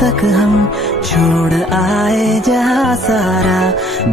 तक हम छोड़ आए जहाँ सारा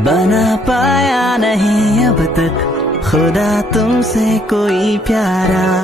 बना पाया नहीं अब तक। खुदा तुमसे कोई प्यारा